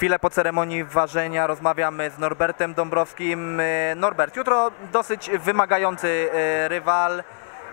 Chwilę po ceremonii ważenia rozmawiamy z Norbertem Dąbrowskim. E, Norbert, jutro dosyć wymagający e, rywal.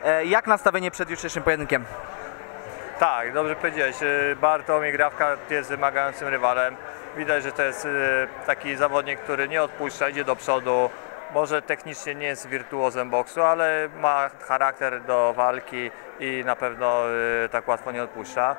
E, Jak nastawienie przed jutrzejszym pojedynkiem? Tak, dobrze powiedziałeś. Bartłomiej Grawka jest wymagającym rywalem. Widać, że to jest taki zawodnik, który nie odpuszcza, idzie do przodu. Może technicznie nie jest wirtuozem boksu, ale ma charakter do walki i na pewno tak łatwo nie odpuszcza.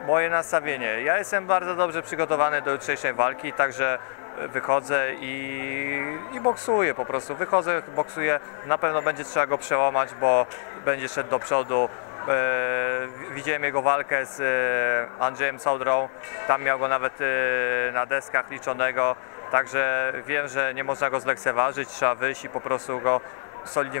Moje nastawienie. Ja jestem bardzo dobrze przygotowany do jutrzejszej walki, także wychodzę i, i boksuję po prostu. Wychodzę, boksuję. Na pewno będzie trzeba go przełamać, bo będzie szedł do przodu. E, widziałem jego walkę z e, Andrzejem Soudrą, tam miał go nawet e, na deskach liczonego, także wiem, że nie można go zlekceważyć, trzeba wyjść i po prostu go solidnie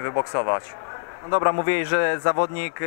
wyboksować. No dobra, mówiłeś, że zawodnik e,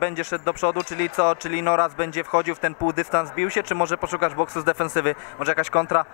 będzie szedł do przodu, czyli co? Czyli Noraz będzie wchodził w ten półdystans, bił się, czy może poszukasz boksu z defensywy? Może jakaś kontra?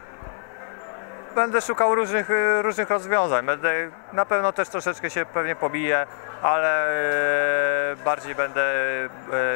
Będę szukał różnych, e, różnych rozwiązań, będę na pewno też troszeczkę się pewnie pobiję, ale e, bardziej będę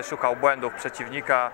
szukał błędów przeciwnika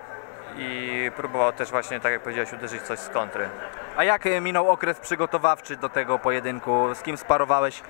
i próbował też właśnie, tak jak powiedziałeś, uderzyć coś z kontry. A jak minął okres przygotowawczy do tego pojedynku? Z kim sparowałeś?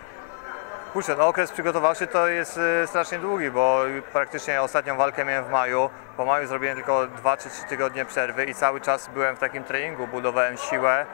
Kurczę, no okres przygotowawczy to jest e, strasznie długi, bo praktycznie ostatnią walkę miałem w maju. Po maju zrobiłem tylko 2 czy 3 tygodnie przerwy i cały czas byłem w takim treningu, budowałem siłę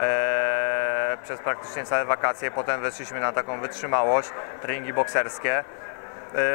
e, przez praktycznie całe wakacje. Potem weszliśmy na taką wytrzymałość, treningi bokserskie.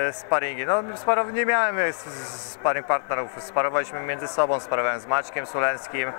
E, sparingi. No, sparow- nie miałem e, s- s- sparring partnerów, sparowaliśmy między sobą, sparowałem z Maćkiem Sulenskim, e,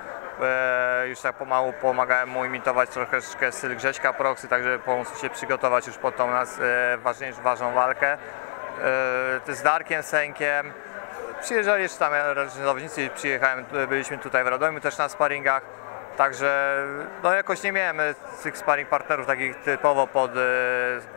już tak pomału pomagałem mu imitować troszeczkę styl Grześka Proxy, także pomóc się przygotować już pod tą nas e, ważniejszą, ważną walkę. E, z Darkiem Senkiem, przyjeżdżali jeszcze tam różni zawodnicy, przyjechałem, byliśmy tutaj w Radomiu też na sparingach. Także no jakoś nie miałem e, tych sparring partnerów takich typowo pod e,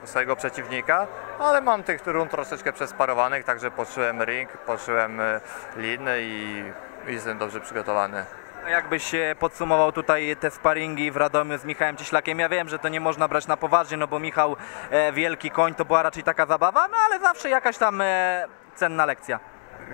swojego przeciwnika, ale mam tych rund troszeczkę przesparowanych, także poczułem ring, poczułem e, liny i i jestem dobrze przygotowany. A jakbyś e, podsumował tutaj te sparingi w Radomiu z Michałem Cieślakiem? Ja wiem, że to nie można brać na poważnie, no bo Michał e, wielki koń to była raczej taka zabawa, no ale zawsze jakaś tam e, cenna lekcja.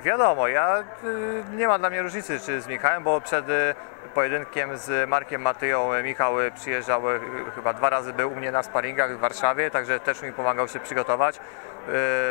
Wiadomo, ja y, nie ma dla mnie różnicy czy z Michałem, bo przed y, pojedynkiem z Markiem Matyją y, Michał y, przyjeżdżał y, chyba dwa razy był u mnie na sparingach w Warszawie, także też mi pomagał się przygotować.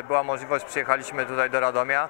Y, Była możliwość, przyjechaliśmy tutaj do Radomia.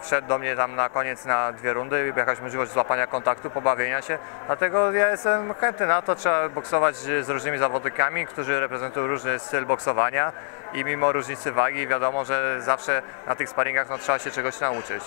Wszedł do mnie tam na koniec na dwie rundy, jakaś możliwość złapania kontaktu, pobawienia się. Dlatego ja jestem chętny na to, trzeba boksować z różnymi zawodnikami, którzy reprezentują różny styl boksowania i mimo różnicy wagi wiadomo, że zawsze na tych sparingach no, trzeba się czegoś nauczyć.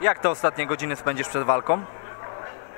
Jak te ostatnie godziny spędzisz przed walką?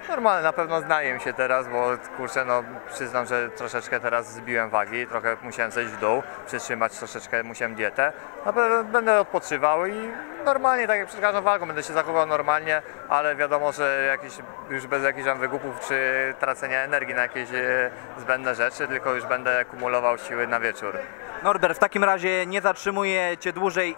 Normalnie, na pewno znaję się teraz, bo kurczę, no przyznam, że troszeczkę teraz zbiłem wagi, trochę musiałem zejść w dół, przytrzymać troszeczkę, musiałem dietę. Na pewno będę odpoczywał i normalnie, tak jak przed każdą walką, będę się zachowywał normalnie, ale wiadomo, że jakieś, już bez jakichś tam wygupów czy tracenia energii na jakieś e, zbędne rzeczy, tylko już będę kumulował siły na wieczór. Norbert, w takim razie nie zatrzymuję Cię dłużej,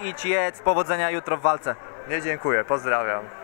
idź jedz, powodzenia jutro w walce. Nie dziękuję, pozdrawiam.